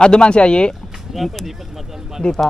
Ah, dumaan si Ayi? Di pa. Hindi pa.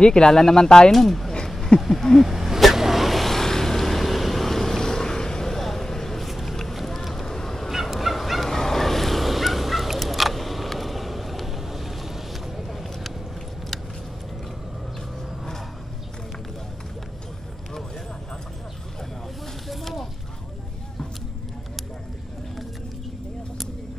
Sige, kilala naman tayo nun.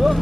Pagka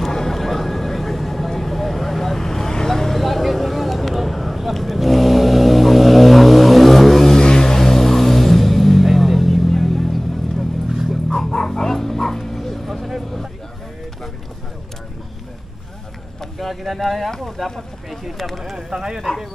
ginanaya ako, dapat sa PCC ako nagpunta ngayon eh.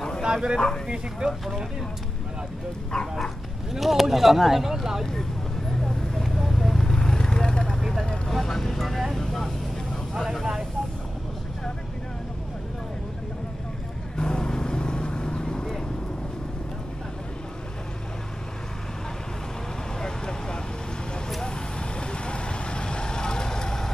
Marami rin ang pisig doon, puro din. Wala pa nga eh.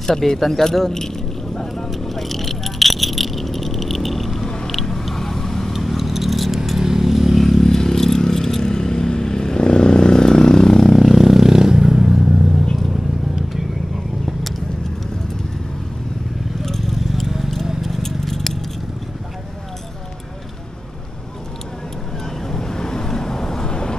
Sabitan ka dun.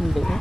Hindi eh.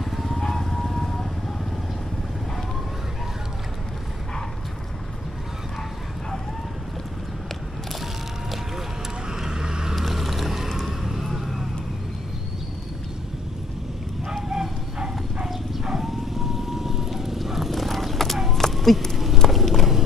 Uy!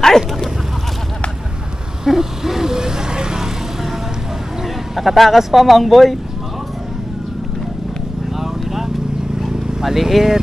Ay! Nakatakas pa, Mang Boy. Maliit.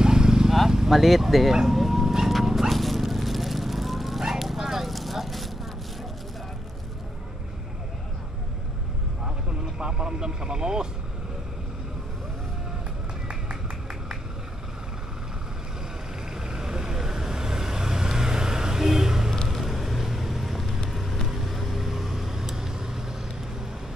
Ha? Maliit din.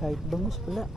Kahit bangus wala.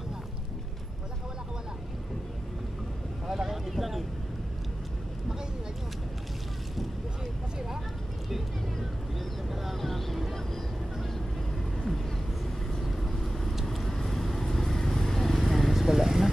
Bangus wala na.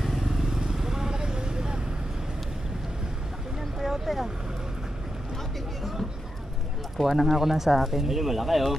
Kuha na nga ako ng sa akin. Ayun, malaki oh.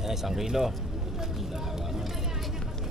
Ayan, isang kilo.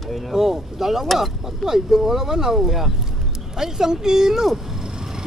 Ayun na. Oh, dalawa. Patway, dalawa na oh. Kuya, Ay, isang kilo.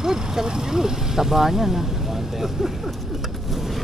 Good, isang kilo. Taba niya na.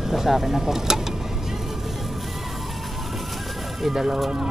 Ito sa akin na to. Eh, dalawa na.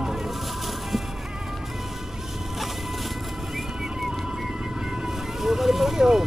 Oh, balik lagi oh.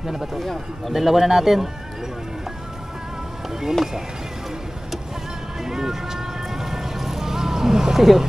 Ba to? Dalawa na natin. Lumis ah. Kasi yun.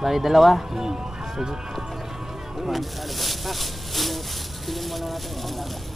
Bali dalawa. Sige.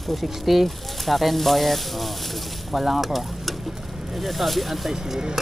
260 sa akin, Boyet. Walang ako. Kaya sabi anti-series.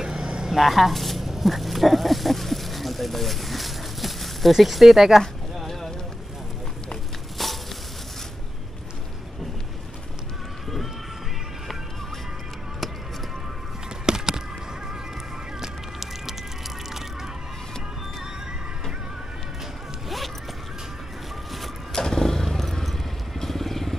Nah. Anti-bayad. 260, teka.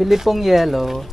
Pabili pong yellow.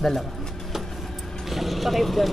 Dalawa. Pakip doon.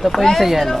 Ito po yung sa yellow.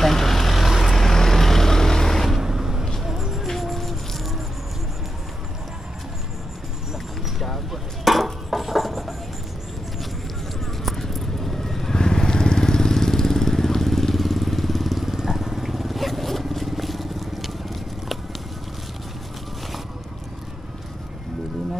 Thank you.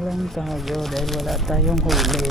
Bili na lang tayo dahil wala tayong huli.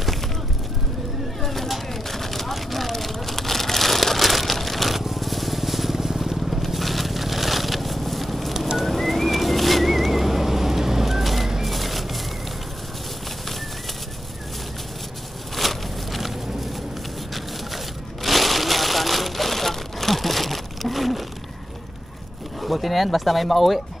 Buti na yan, basta may mauwi.